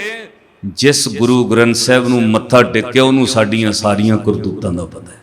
ਜਿਸ ਗੁਰੂ ਗ੍ਰੰਥ ਸਾਹਿਬ ਨੂੰ ਮੱਥਾ ਟੇਕਿਆ, ਉਹਨੂੰ ਸਾਡੀਆਂ ਸਾਰੀਆਂ ਕਰਤੂਤਾਂ ਦਾ ਪਤਾ ਹੈ।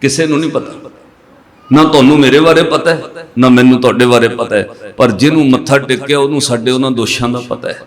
ਕਿਸੇ ਨੂੰ ਨਹੀਂ ਪਤਾ। ਨਾ ਤੁਹਾਨੂੰ ਮੇਰੇ ਬਾਰੇ ਪਤਾ ਹੈ, ਨਾ ਮੈਨੂੰ ਤੁਹਾਡੇ ਬਾਰੇ ਪਤਾ ਹੈ। ਪਰ ਜਿਹਨੂੰ ਮੱਥਾ ਟੇਕਿਆ, ਉਹਨੂੰ ਸਾਡੇ ਉਹਨਾਂ ਦੋਸ਼ਾਂ ਦਾ ਪਤਾ ਹੈ।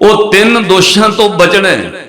ਉਹ ਤਿੰਨ ਦੋਸ਼ਾਂ ਤੋਂ ਬਚਣਾ ਹੈ।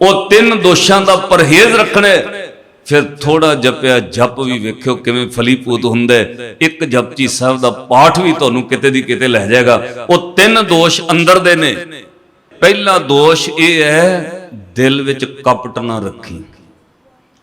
ਉਹ ਤਿੰਨ ਦੋਸ਼ਾਂ ਦਾ ਪਰਹੇਜ਼ ਰੱਖਣਾ। ਫਿਰ ਥੋੜਾ ਜਪਿਆ ਜਪ ਵੀ ਵੇਖਿਓ ਕਿਵੇਂ ਫਲੀਪੂਤ ਹੁੰਦਾ। ਹੈ ਇੱਕ ਜਪਜੀ ਸਾਹਿਬ ਦਾ ਪਾਠ ਵੀ ਤੁਹਾਨੂੰ ਕਿਤੇ ਦੀ ਕਿਤੇ ਲੈ ਜਾਏਗਾ। ਉਹ ਤਿੰਨ ਦੋਸ਼ ਅੰਦਰ ਦੇ ਨੇ। ਪਹਿਲਾ ਦੋਸ਼ ਇਹ ਹੈ, ਦਿਲ ਵਿੱਚ ਕਪਟ ਨਾ ਰੱਖੀ।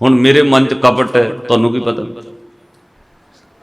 ਹੁਣ ਮੇਰੇ ਮਨ 'ਚ ਕਪਟ ਹੈ, ਤੁਹਾਨੂੰ ਕੀ ਪਤਾ?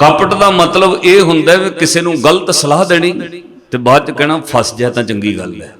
ਕਪਟ ਦਾ ਮਤਲਬ ਇਹ ਹੁੰਦਾ ਵੀ ਕਿਸੇ ਨੂੰ ਗਲਤ ਸਲਾਹ ਦੇਣੀ ਤੇ ਬਾਅਦ 'ਚ ਕਹਿਣਾ, ਫਸ ਜਾ ਤਾਂ ਚੰਗੀ ਗੱਲ ਹੈ।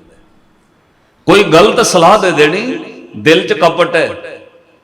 ਕੋਈ ਗਲਤ ਸਲਾਹ ਦੇ ਦੇਣੀ ਦਿਲ 'ਚ ਕਪਟ ਹੈ।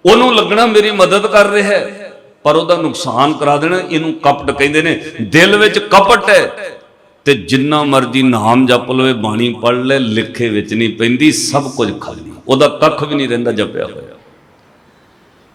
ਉਹਨੂੰ ਲੱਗਣਾ ਮੇਰੀ ਮਦਦ ਕਰ ਰਿਹਾ ਹੈ। ਪਰ ਉਹਦਾ ਨੁਕਸਾਨ ਕਰਾ ਦੇਣਾ, ਇਹਨੂੰ ਕਪਟ ਕਹਿੰਦੇ ਨੇ। ਦਿਲ ਵਿੱਚ ਕਪਟ ਹੈ ਤੇ ਜਿੰਨਾ ਮਰਜ਼ੀ ਨਾਮ ਜਪ ਲਵੇ, ਬਾਣੀ ਪੜ ਲੈ, ਲਿਖੇ ਵਿੱਚ ਨਹੀਂ ਪੈਂਦੀ, ਸਭ ਕੁਝ ਖਾਲੀ ਉਹਦਾ ਕੱਖ ਵੀ ਨਹੀਂ ਰਹਿੰਦਾ ਜਪਿਆ ਹੋਇਆ।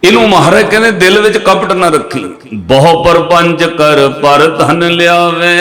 ਇਹਨੂੰ ਮਹਾਰਾਜ ਕਹਿੰਦੇ, ਦਿਲ ਵਿੱਚ ਕਪਟ ਨਾ ਰੱਖੀ। ਬਹੁ ਪਰਪੰਚ ਕਰ ਪਰ ਧਨ ਲਿਆਵੇ,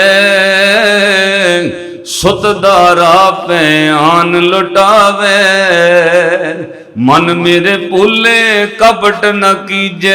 ਸੁਤ ਦਾਰਾ ਪੈ ਆਨ ਲੁਟਾਵੇ। ਮਨ ਮੇਰੇ ਭੁੱਲੇ, ਕਪਟ ਨ ਕੀਜੈ।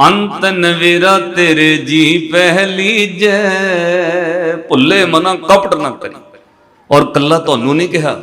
ਅੰਤ ਨਵੇਰਾ ਤੇਰੇ ਜੀ ਪਹਿਲੀ ਜੈ ਭੁੱਲੇ ਮਨਾ ਕਪਟ ਨਾ ਕਰੀ। ਔਰ ਕੱਲਾ ਤੁਹਾਨੂੰ ਨਹੀਂ ਕਿਹਾ।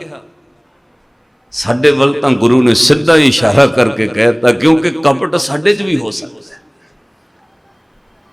ਸਾਡੇ ਵੱਲ ਤਾਂ ਗੁਰੂ ਨੇ ਸਿੱਧਾ ਇਸ਼ਾਰਾ ਕਰਕੇ ਕਹਿਤਾ ਕਿਉਂਕਿ ਕਪਟ ਸਾਡੇ 'ਚ ਵੀ ਹੋ ਸਕਦਾ।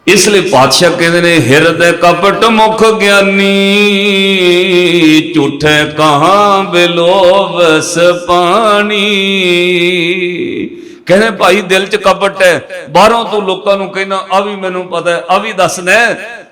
ਇਸ ਲਈ ਪਾਤਸ਼ਾਹ ਕਹਿੰਦੇ ਨੇ, ਹਿਰਦੇ ਕਪਟ ਮੁਖ ਗਿਆਨੀ, ਝੂਠੇ ਕਹਾਂ ਬਿਲੋਵਸ ਪਾਣੀ। ਕਹਿੰਦੇ, ਭਾਈ, ਦਿਲ 'ਚ ਕਪਟ ਹੈ। ਬਾਹਰੋਂ ਤੋਂ ਲੋਕਾਂ ਨੂੰ ਕਹਿੰਦਾ, ਆ ਵੀ ਮੈਨੂੰ ਪਤਾ ਹੈ, ਆ ਵੀ ਦੱਸਣਾ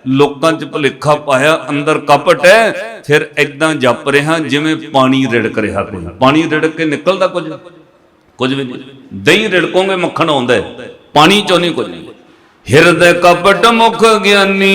ਲੋਕਾਂ 'ਚ ਭੁਲੇਖਾ ਪਾਇਆ, ਅੰਦਰ ਕਪਟ ਹੈ। ਫਿਰ ਇਦਾਂ ਜਪ ਰਿਹਾ, ਜਿਵੇਂ ਪਾਣੀ ਰਿੜਕ ਰਿਹਾ ਕੋਈ। ਪਾਣੀ ਰਿੜਕ ਕੇ ਨਿਕਲਦਾ ਕੁਝ? ਕੁਝ ਵੀ ਨਹੀਂ। ਦਹੀਂ ਰਿੜਕੋਗੇ, ਮੱਖਣ ਆਉਂਦਾ ਪਾਣੀ ਚੋਂ ਨਹੀਂ ਕੁਝ। ਨਹੀਂ ਹਿਰਦੇ ਕਪਟ ਮੁਖ ਗਿਆਨੀ,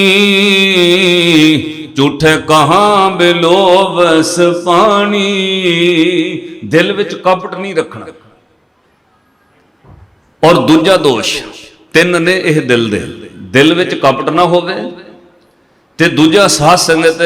ਝੂਠੇ ਕਹਾ ਬਿਲੋਵਸ ਪਾਣੀ। ਦਿਲ ਵਿੱਚ ਕਪਟ ਨਹੀਂ ਰੱਖਣਾ। ਔਰ ਦੂਜਾ ਦੋਸ਼, ਤਿੰਨ ਨੇ ਇਹ ਦਿਲ ਦੇ। ਦਿਲ ਵਿੱਚ ਕਪਟ ਨਾ ਹੋਵੇ ਤੇ ਦੂਜਾ ਸਾਧ ਸੰਗਤ,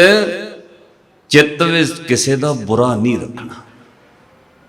ਚਿੱਤ ਵਿੱਚ ਕਿਸੇ ਦਾ ਬੁਰਾ ਨਹੀਂ ਰੱਖਣਾ।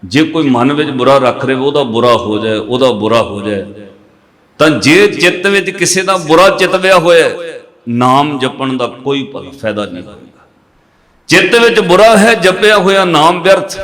ਜੇ ਕੋਈ ਮਨ ਵਿੱਚ ਬੁਰਾ ਰੱਖ ਰਿਹਾ, ਉਹਦਾ ਬੁਰਾ ਹੋ ਜਾਏ, ਉਹਦਾ ਬੁਰਾ ਹੋ ਜਾਏ ਤਾਂ ਜੇ ਚਿੱਤ ਵਿੱਚ ਕਿਸੇ ਦਾ ਬੁਰਾ ਚਿਤਵਿਆ ਹੋਇਆ, ਨਾਮ ਜਪਣ ਦਾ ਕੋਈ ਫਾਇਦਾ ਨਹੀਂ ਹੋਵੇਗਾ ਚਿੱਤ ਵਿੱਚ ਬੁਰਾ ਹੈ ਜਪਿਆ ਹੋਇਆ ਨਾਮ ਵਿਅਰਥ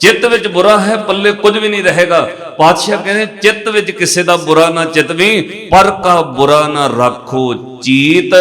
ਚਿੱਤ ਵਿੱਚ ਬੁਰਾ ਹੈ ਪੱਲੇ ਕੁਝ ਵੀ ਨਹੀਂ ਰਹੇਗਾ। ਪਾਤਸ਼ਾਹ ਕਹਿੰਦੇ ਚਿੱਤ ਵਿੱਚ ਕਿਸੇ ਦਾ ਬੁਰਾ ਨਾ ਚਿਤਵੀ ਪਰ ਕਾ ਬੁਰਾ ਨਾ ਰੱਖੋ ਚੀਤ,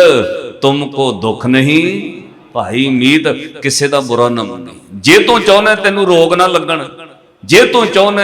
ਤੁਮ ਕੋ ਦੁੱਖ ਨਹੀਂ, ਭਾਈ ਮੀਤ ਕਿਸੇ ਦਾ ਬੁਰਾ ਨਾ ਮੰਨੀ। ਜੇ ਤੂੰ ਚਾਹੁੰਦਾ ਤੈਨੂੰ ਰੋਗ ਨਾ ਲੱਗਣ, ਜੇ ਤੂੰ ਚਾਹੁੰਦਾ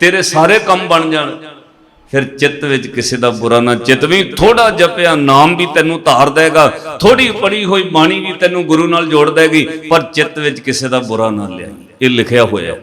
ਤੇਰੇ ਸਾਰੇ ਕੰਮ ਬਣ ਜਾਣ ਫਿਰ ਚਿੱਤ ਵਿੱਚ ਕਿਸੇ ਦਾ ਬੁਰਾ ਨਾ ਚਿੱਤ ਵੀ ਥੋੜਾ ਜਪਿਆ, ਨਾਮ ਵੀ ਤੈਨੂੰ ਧਾਰ ਦੇਗਾ ਥੋੜੀ ਪੜੀ ਹੋਈ ਬਾਣੀ ਵੀ ਤੈਨੂੰ ਗੁਰੂ ਨਾਲ ਜੋੜ ਦੇਗੀ, ਪਰ ਚਿੱਤ ਵਿੱਚ ਕਿਸੇ ਦਾ ਬੁਰਾ ਨਾ ਲਿਆ ਇਹ ਲਿਖਿਆ ਹੋਇਆ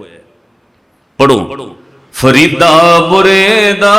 ਪੜੋ ਫਰੀਦਾ ਬੁਰੇ ਦਾ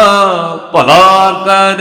ਭਲਾ ਕਰ,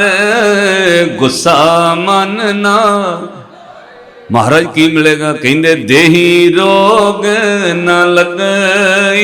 ਗੁੱਸਾ ਮਨ ਨਾ। ਮਹਾਰਾਜ ਕੀ ਮਿਲੇਗਾ? ਕਹਿੰਦੇ, ਦੇਹੀ ਰੋਗ ਨਾ ਲੱਗਈ,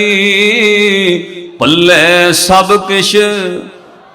ਪੱਲੇ ਸਭ ਕਿਛ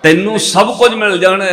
ਤੈਨੂੰ ਸਭ ਕੁਝ ਮਿਲ ਜਾਣਾ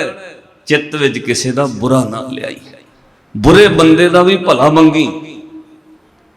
ਚਿੱਤ ਵਿੱਚ ਕਿਸੇ ਦਾ ਬੁਰਾ ਨਾ ਲਿਆਈ। ਬੁਰੇ ਬੰਦੇ ਦਾ ਵੀ ਭਲਾ ਮੰਗੀ।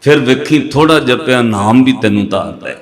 ਫਿਰ ਵੇਖੀ ਥੋੜਾ ਜਪਿਆ ਨਾਮ ਵੀ ਤੈਨੂੰ ਤਾਰਦਾ ਹੈ।